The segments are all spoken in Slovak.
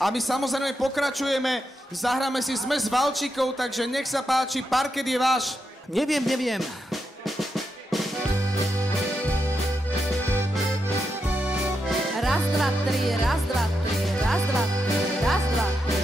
A my samozrejme pokračujeme, zahráme si Sme s Valčíkov, takže nech sa páči, parket je váš. Neviem, neviem. Raz, dva, tri, raz, dva, tri, raz, dva, tri, raz, dva, tri.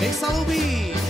Nech sa ľubí.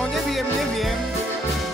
No neviem, neviem.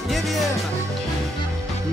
Neviem.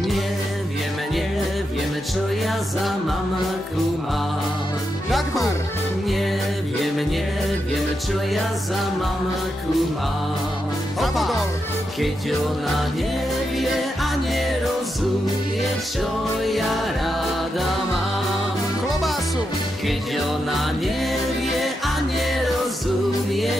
Neviem, neviem, čo ja za mamku mám. Dagmar, Neviem, neviem, čo ja za mamku mám. zabudol. Keď ona nevie a nerozumie, čo ja rada mám. Klobásu, Keď ona nevie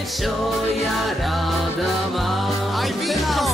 čo ja rada mám. aj vínko.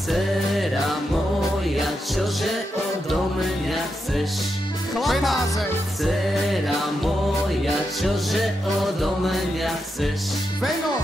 Dcera moja, čože odo mňa chceš? Penáze, Dcera moja, čože odo mňa chceš? Veno,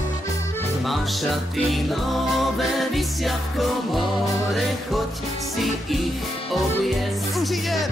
Mám šaty nové, vysia v komore, choď si ich obliecť. Už idem.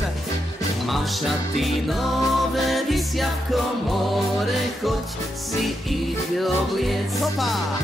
Mám šaty nové, vysia v komore, choď si ich obliecť. Opa.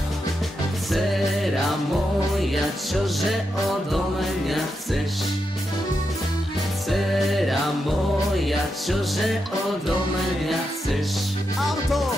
Dcera moja, čože odo mňa chceš? Dcera moja, čože odo mňa chceš? Auto.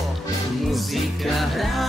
Muzika hraje,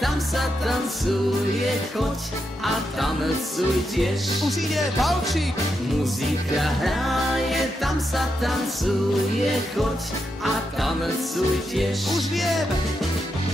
tam sa tancuje, choď a tancuj tiež. Už idem. Valčík, Muzika hraje, tam sa tancuje, choď a tancuj tiež. Už viem.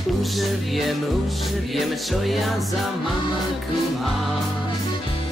Už viem, už viem, čo ja za mamku mám.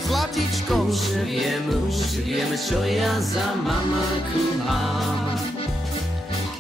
Zlatičko, Už viem, už viem, čo ja za mamku mám.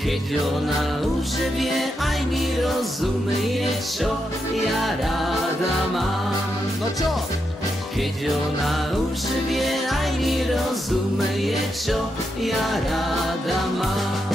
Keď ona už vie, aj mi rozumie, čo ja ráda mám. No čo? Keď ona už vie, aj mi rozumie, čo ja ráda mám.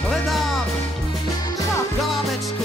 Hledám. Galámečku.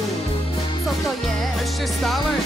Co to je? ešte stále.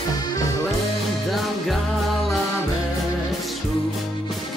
Hledám galanečku,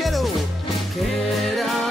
Keru. ktorá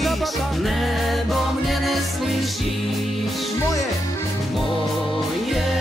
Nespíš. nebo mne neslyšíš. Moje. Moje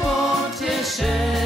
potešení.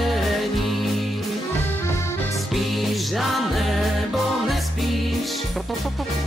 Spíš a nebo nespíš,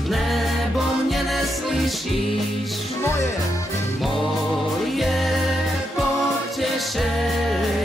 nebo mne neslyšíš. Moje. Moje potešení.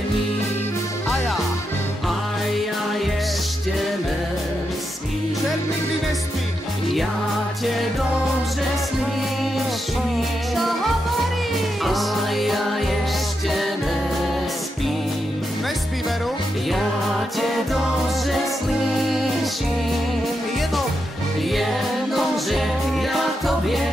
Ja te dobře slyším. Čo hovoríš? A ja ešte nespím. Nespí, Veru. Ja te dobře slyším. Jenom. Jenomže ja tobie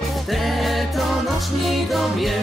v této noční době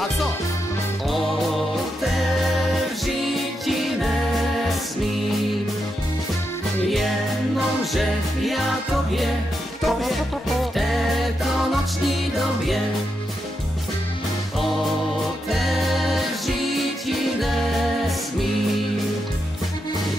A co? otevřít Jenomže ja tobie Tobie. v této noční době otevřít ti nesmím.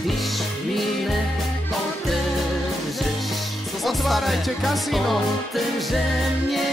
Když mi neotevřeš, Otvárajte kasíno. otevře mě jinak.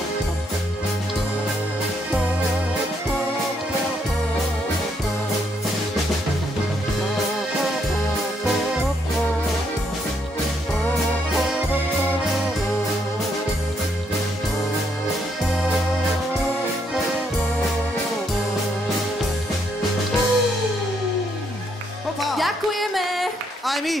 Aj my.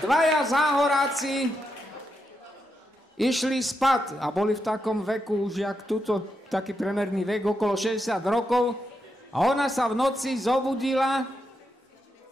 Dvaja záhoráci išli spať a boli v takom veku už jak túto, taký premerný vek, okolo 60 rokov. A ona sa v noci zobudila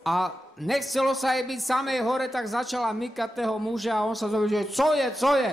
a nechcelo sa jej byť samej hore, tak začala mykať toho muža a on sa zobudil, že co je, co je?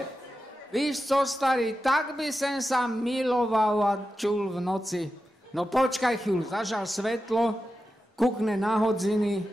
Víš co, starý, tak by som sa miloval a čul v noci. No počkaj chvíľu, zažal svetlo, kukne na hodziny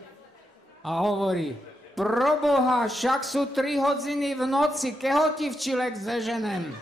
a hovorí, proboha, však sú tri hodiny v noci, keho ti včilek zeženem?